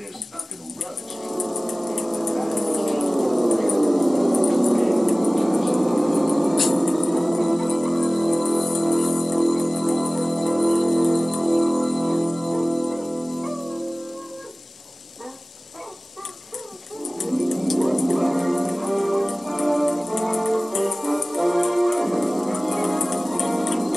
they're stuck in a rut.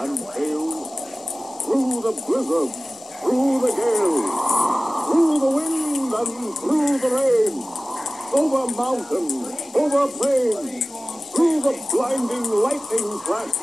And hail, through the blizzard, through the gale, through the wind and through the rain, over mountain, over plain, through the blinding lightning flash,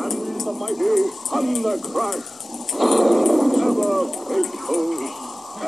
and the mighty thunder crash, ever faithful,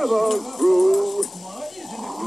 ever true,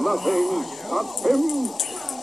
nothing stops him,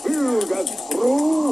he'll get through.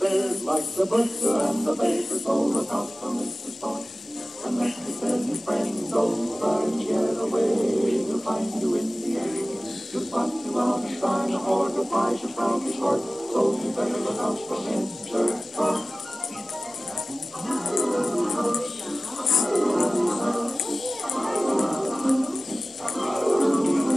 Like the butcher and the baker sold a from Mr. Stone. Unless you send your friends over and get away, he'll find you in the end. He'll spot you on the shrine, or he'll prize you from his short